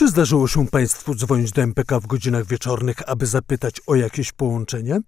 Czy zdarzyło się Państwu dzwonić do MPK w godzinach wieczornych, aby zapytać o jakieś połączenie?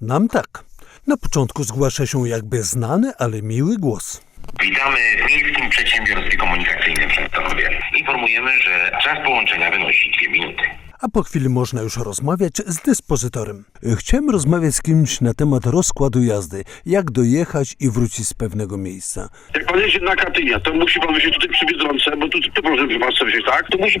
Nam tak. Na początku zgłasza się jakby znany, ale miły głos. Witamy w Miejskim Przedsiębiorstwie Komunikacyjnym w. Informujemy, że czas połączenia wynosi 2 minuty. A po chwili można już rozmawiać z dyspozytorem. Chciałem rozmawiać z kimś na temat rozkładu jazdy, jak dojechać i wrócić z pewnego miejsca. Jak pan jedzie na Katynia, to musi pan wyjść tutaj przy Biedronce, bo tu, tu proszę pan sobie wziąć, tak? To musi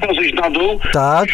pan zejść na dół. Tak?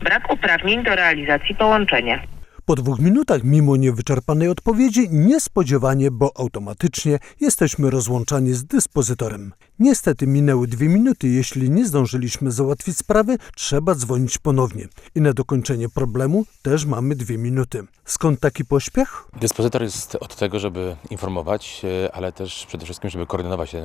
Brak uprawnień do realizacji połączenia. Po dwóch minutach, mimo niewyczerpanej odpowiedzi, niespodziewanie, bo automatycznie jesteśmy rozłączani z dyspozytorem. Niestety minęły dwie minuty, jeśli nie zdążyliśmy załatwić sprawy, trzeba dzwonić ponownie. I na dokończenie problemu też mamy dwie minuty. Skąd taki pośpiech? Dyspozytor jest od tego, żeby informować, e, ale też przede wszystkim, żeby koordynować ten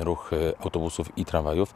ruch e, autobusów i tramwajów,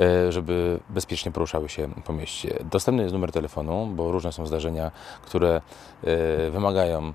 e, żeby bezpiecznie poruszały się po mieście. Dostępny jest numer telefonu, bo różne są zdarzenia, które wymagają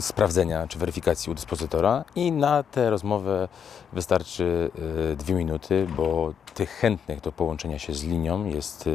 sprawdzenia czy weryfikacji u dyspozytora i na tę rozmowę wystarczy e, dwie minuty, bo tych chętnych do połączenia się z linią jest e,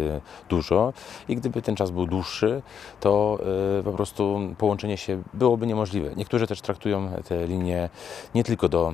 dużo i gdyby ten czas był dłuższy, to e, po prostu połączenie się byłoby niemożliwe. Niektórzy też traktują te linie nie tylko do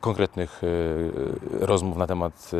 konkretnych rozmów na temat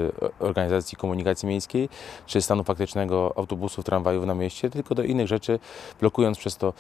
organizacji komunikacji miejskiej czy stanu faktycznego autobusów, tramwajów na mieście, tylko do innych rzeczy, blokując przez to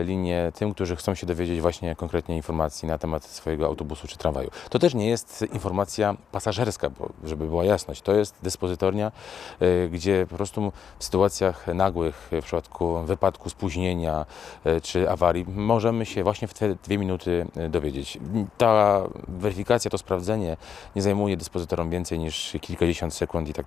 e, linie tym, którzy chcą się dowiedzieć właśnie konkretnie informacji na temat swojego autobusu czy tramwaju. To też nie jest informacja pasażerska, bo żeby była jasność, to jest dyspozytornia, e, gdzie po prostu w sytuacjach nagłych, w przypadku wypadku, spóźnienia e, czy awarii, możemy się właśnie w te dwie minuty dowiedzieć. Ta weryfikacja, to sprawdzenie nie zajmuje dyspozytorom więcej niż kilkadziesiąt sekund i tak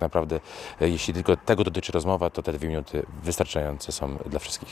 naprawdę, jeśli tylko tego dotyczy rozmowa, to te dwie minuty wystarczające są dla wszystkich.